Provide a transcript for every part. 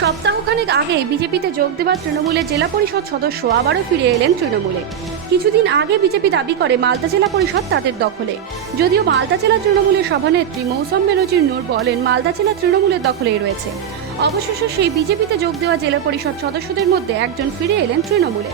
সপ্তাহখানেক আগে বিজেপিতে যোগ দেওয়া তৃণমূলের জেলা পরিষদ সদস্য আবারও ফিরে এলেন তৃণমূলে। কিছুদিন আগে বিজেপি দাবি করে মালদা জেলা পরিষদ তাদের দখলে। যদিও মালদা জেলা তৃণমূলের সভানেত্রী মৌসম বেনজির নূর বলেন, মালদা জেলা তৃণমূলের দখলেই রয়েছে। অবশেষে সেই বিজেপিতে যোগ দেওয়া জেলা পরিষদ সদস্যদের মধ্যে একজন ফিরে এলেন তৃণমূলে।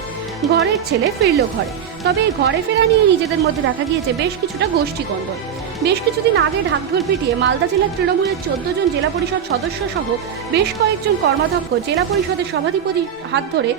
ঘরের ছেলে ফিরল ঘরে। তবে এই ঘরে ফেরা নিয়ে নিজেদের মধ্যে দেখা গিয়েছে বেশ কিছুটা গোষ্ঠী কন্দল বেশ কিছুদিন আগে ঢাকঢোল পিটিয়ে মালদা জেলার তৃণমূলের চোদ্দ জন জেলা পরিষদ সদস্য সহ বেশ কয়েকজন কর্মাধ্যক্ষ জেলা পরিষদের সভাধিপতি হাত ধরে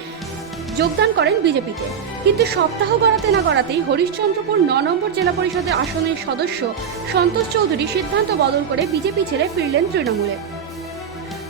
যোগদান করেন বিজেপিতে কিন্তু সপ্তাহ গড়াতে না গড়াতেই হরিশ্চন্দ্রপুর ন নম্বর জেলা পরিষদের আসনের সদস্য সন্তোষ চৌধুরী সিদ্ধান্ত বদল করে বিজেপি ছেড়ে ফিরলেন তৃণমূলে।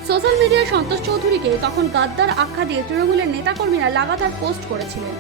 সোশ্যাল মিডিয়ায় সন্তোষ চৌধুরীকে তখন গাদ্দার আখ্যা দিয়ে তৃণমূলের নেতাকর্মীরা লাগাতার পোস্ট করেছিলেন।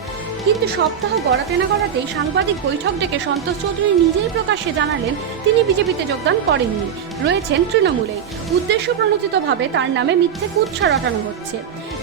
কিন্তু সপ্তাহ গড়াতে না গড়াতেই সাংবাদিক বৈঠক ডেকে সন্তোষ চৌধুরী নিজেই প্রকাশ্যে জানালেন, তিনি বিজেপিতে যোগদান করেননি, রয়েছেন তৃণমূলে। উদ্দেশ্য প্রণোদিতভাবে তার নামে মিথ্যে কুৎসা রটানো হচ্ছে।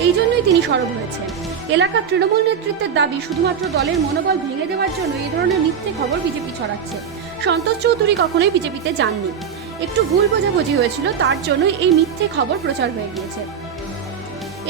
এই জন্যই তিনি সরব হয়েছেন। এলাকার তৃণমূল নেতৃত্বের দাবি শুধুমাত্র দলের মনোবল ভেঙে দেওয়ার জন্য এই ধরনের মিথ্যে খবর বিজেপি ছড়াচ্ছে। সন্তোষ চৌধুরী কখনোই বিজেপিতে যাননি। একটু ভুল বোঝাবুঝি হয়েছিল, তার জন্যই এই মিথ্যে খবর প্রচার হয়ে গিয়েছে।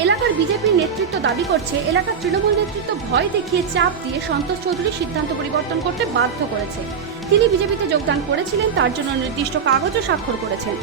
এলাকার বিজেপির নেতৃত্ব দাবি করছে, এলাকার তৃণমূল নেতৃত্ব ভয় দেখিয়ে চাপ দিয়ে সন্তোষ চৌধুরী সিদ্ধান্ত পরিবর্তন করতে বাধ্য করেছে। তিনি বিজেপিতে যোগদান করেছিলেন, তার জন্য নির্দিষ্ট কাগজও স্বাক্ষর করেছেন।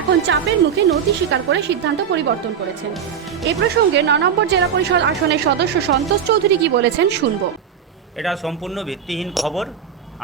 এখন চাপের মুখে নথি স্বীকার করে সিদ্ধান্ত পরিবর্তন করেছেন। এ প্রসঙ্গে ন নম্বর জেলা পরিষদ আসনের সদস্য সন্তোষ চৌধুরী কি বলেছেন শুনব। এটা সম্পূর্ণ ভিত্তিহীন খবর।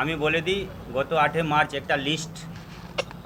আমি বলে দিই, গত আটে মার্চ একটা লিস্ট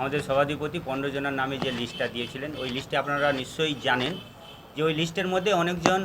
আমাদের সভাধিপতি পনেরো জনের নামে যে লিস্টটা দিয়েছিলেন, ওই লিস্টে আপনারা নিশ্চয়ই জানেন যে ওই লিস্টের মধ্যে অনেকজন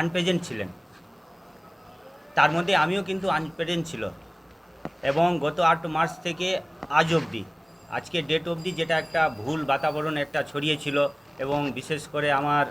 আনপ্রেজেন্ট ছিলেন। তার মধ্যে আমিও কিন্তু আনপ্রেজেন্ট ছিল এবং গত আট মার্চ থেকে আজ অবধি, আজকে ডেট অবধি যেটা একটা ভুল বাতাবরণ একটা ছড়িয়েছিল এবং বিশেষ করে আমার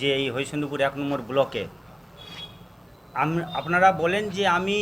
যে এই হরিশ্চন্দ্রপুর এক নম্বর ব্লকে। আপনারা বলেন যে আমি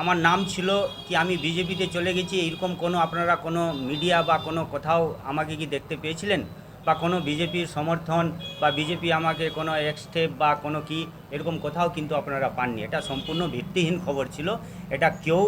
আমার নাম ছিল কি আমি বিজেপিতে চলে গেছি, এরকম কোনো আপনারা কোনো মিডিয়া বা কোনো কোথাও আমাকে কি দেখতে পেয়েছিলেন? বা কোনো বিজেপির সমর্থন বা বিজেপি আমাকে কোনো এক্সটেপ বা কোনো কি, এরকম কোথাও কিন্তু আপনারা পাননি। এটা সম্পূর্ণ ভিত্তিহীন খবর ছিল। এটা কেউ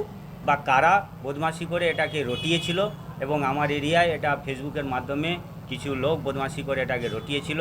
বা কারা বদমাশি করে এটাকে রটিয়েছিল এবং আমার এরিয়ায় এটা ফেসবুকের মাধ্যমে কিছু লোক বদমাশি করে এটাকে রটিয়েছিল।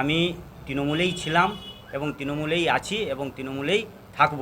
আমি তৃণমূলেই ছিলাম এবং তৃণমূলেই আছি এবং তৃণমূলেই থাকব।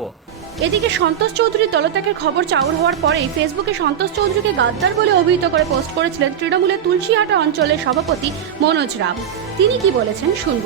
এদিকে সন্তোষ চৌধুরীর দলত্যাগের খবর চাউর হওয়ার পরেই ফেসবুকে সন্তোষ চৌধুরীকে গাদ্দার বলে অভিহিত করে পোস্ট করেছিলেন তৃণমূলের তুলসীহাটা অঞ্চলের সভাপতি মনোজ রাম। তিনি কি বলেছেন শুনব।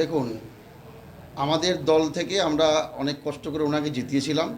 দেখুন আমাদের দল থেকে আমরা অনেক কষ্ট করে ওনাকে জিতিয়েছিলাম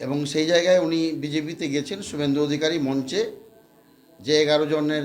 এবং সেই জায়গায় উনি বিজেপিতে গেছেন শুভেন্দু অধিকারী মঞ্চে। যে এগারো জনের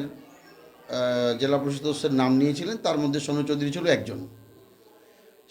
জেলা পরিষদ সদস্যের নাম নিয়েছিলেন তার মধ্যে সোনু চৌধুরী ছিল একজন।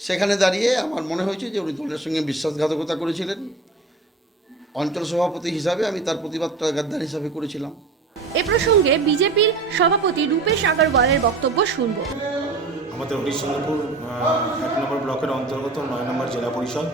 সেখানে দাঁড়িয়ে আমার মনে হয়েছে যে উনি দলের সঙ্গে বিশ্বাসঘাতকতা করেছিলেন। অঞ্চল সভাপতি হিসাবে আমি তার প্রতিবাদটা গাদ্দার হিসাবে করেছিলাম। এ প্রসঙ্গে বিজেপির সভাপতি রূপেশ আগরওয়ালের বক্তব্য শুনব। আমাদের হরিশ্চন্দ্রপুর এক নম্বর ব্লকের অন্তর্গত নয় নম্বর জেলা পরিষদ।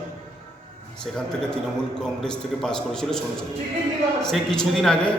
সেখান থেকে তৃণমূল কংগ্রেস থেকে পাস করেছিল সোনু সে কিছুদিন আগে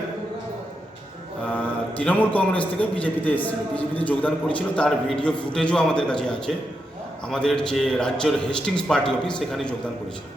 তৃণমূল কংগ্রেস থেকে বিজেপিতে এসেছিল। বিজেপিতে যোগদান করেছিল। তার ভিডিও ফুটেজও আমাদের কাছে আছে। আমাদের যে রাজ্যের হেস্টিংস পার্টি অফিস সেখানে যোগদান করেছিল।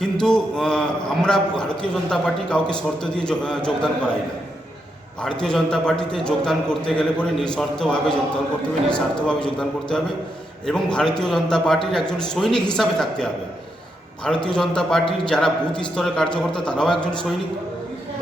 কিন্তু আমরা ভারতীয় জনতা পার্টি কাউকে শর্ত দিয়ে যোগদান করাই না। ভারতীয় জনতা পার্টিতে যোগদান করতে গেলে পরে নিঃস্বার্থভাবে যোগদান করতে হবে, নিঃস্বার্থভাবে যোগদান করতে হবে এবং ভারতীয় জনতা পার্টির একজন সৈনিক হিসাবে থাকতে হবে। ভারতীয় জনতা পার্টির যারা বুথ স্তরের কার্যকর্তা, তারাও একজন সৈনিক।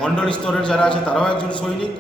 মণ্ডল স্তরের যারা আছে, তারাও একজন সৈনিক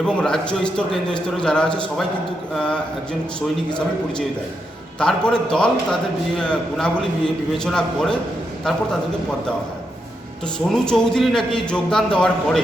এবং রাজ্য স্তর কেন্দ্র স্তরে যারা আছে, সবাই কিন্তু একজন সৈনিক হিসাবে পরিচয় দেয়। তারপরে দল তাদের গুণাবলী বিবেচনা করে তারপর তাদেরকে পদ দেওয়া হয়। তো সোনু চৌধুরী নাকি যোগদান দেওয়ার পরে,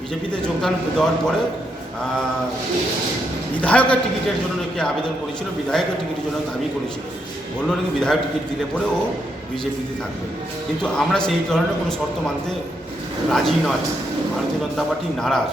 বিজেপিতে যোগদান দেওয়ার পরে বিধায়কের টিকিটের জন্য নাকি আবেদন করেছিল, বিধায়কের টিকিটের জন্য দাবি করেছিল। বলল নাকি বিধায়ক টিকিট দিলে পরে ও বিজেপিতে থাকবে। কিন্তু আমরা সেই ধরনের কোনো শর্ত মানতে রাজি নয়। ভারতীয় জনতা পার্টি নারাজ।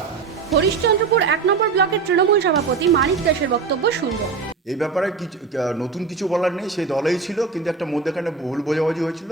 হরিশ্চন্দ্রপুর এক নম্বর ব্লকের তৃণমূল সভাপতি মানিক দাসের বক্তব্য শুনব। এই ব্যাপারে কিছু নতুন কিছু বলার নেই, সেই দলেই ছিল, কিন্তু একটা মধ্যেখানে ভুল বোঝাবুঝি হয়েছিল।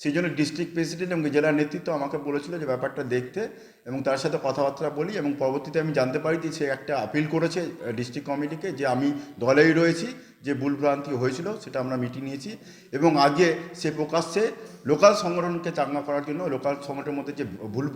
সেই জন্য ডিস্ট্রিক্ট প্রেসিডেন্ট এবং জেলার নেতৃত্ব আমাকে বলেছিল যে ব্যাপারটা দেখতে এবং তার সাথে কথাবার্তা বলি এবং পরবর্তীতে আমি জানতে পারি যে সে একটা আপিল করেছে ডিস্ট্রিক্ট কমিটিকে যে আমি দলেই রয়েছি, যে ভুলভ্রান্তি হয়েছিল সেটা আমরা মিটিয়ে নিয়েছি এবং আগে সে প্রকাশ্যে লোকাল সংগঠনকে চাঙ্গা করার জন্য লোকাল সংগঠনের মধ্যে যে ভুল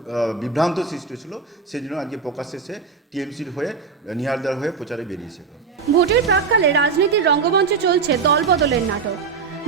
বিভ্রান্ত সৃষ্টি ছিল সেই জন্য আজকে প্রকাশ্যে সে টিএমসির হয়ে, নিহারদার হয়ে প্রচারে বেরিয়েছিল ভোটের প্রাককালে রাজনীতির রঙ্গমঞ্চে চলছে দলবদলের নাটক।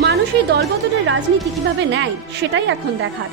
মানুষ এই দলবদলের রাজনীতি কীভাবে নেয়, সেটাই এখন দেখার।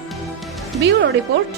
Bureau report,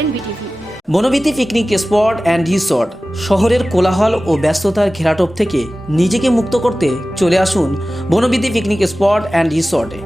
NBTV. Banabithi picnic spot and resort, শহরের কোলাহল ও ব্যস্ততার ঘেরাটোপ থেকে নিজেকে মুক্ত করতে চলে আসুন বনবিতি পিকনিক স্পট অ্যান্ড রিসর্টে।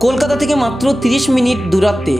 কলকাতা থেকে মাত্র 30 মিনিট দূরত্বে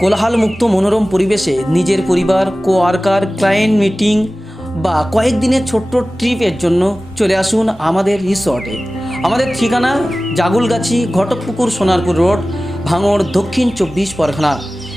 কোলাহলমুক্ত মনোরম পরিবেশে নিজের পরিবার, কোয়ার্কার, ক্লায়েন্ট মিটিং বা কয়েকদিনের ছোট্ট ট্রিপের জন্য চলে আসুন আমাদের রিসর্টে আমাদের ঠিকানা জাগুলগাছি ঘটকপুকুর সোনারপুর রোড, ভাঙড়, দক্ষিণ চব্বিশ পরগনা।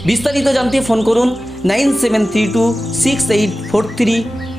বিস্তারিত জানতে ফোন করুন nine seven three two six eight four three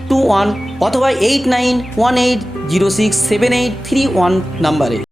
two one অথবা eight nine one eight zero six seven eight three one নাম্বারে